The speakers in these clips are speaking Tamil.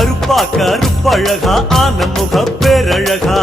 கருப்பா கருப்பழகா ஆன முக பேரழகா.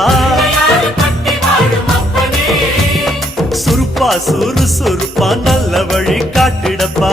சுருப்பா சுறு சுருப்பா நல்ல வழி காட்டிடப்பா.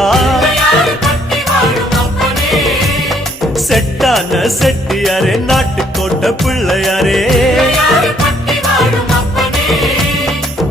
செட்டான செட்டியாரே நாட்டுக்கோட்டை பிள்ளையாரே.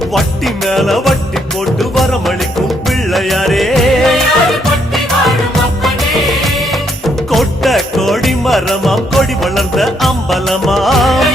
வட்டி மேல வட்டி போட்டு வரமளிக்கும் பிள்ளையாரே. அம்பலமாம்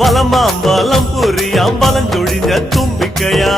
வலமாம் வலம் புரியாம் வலஞ்சொழிஞ்ச தும்பிக்கையா?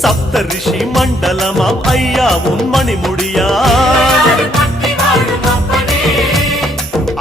சப்த ரிஷி மண்டலமாம் ஐயாவும் மணிமுடியா?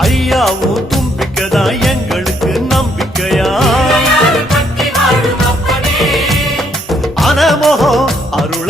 ஐயாவும் தும்பிக்கதான் எங்களுக்கு நம்பிக்கையா? அனமோகம் அருள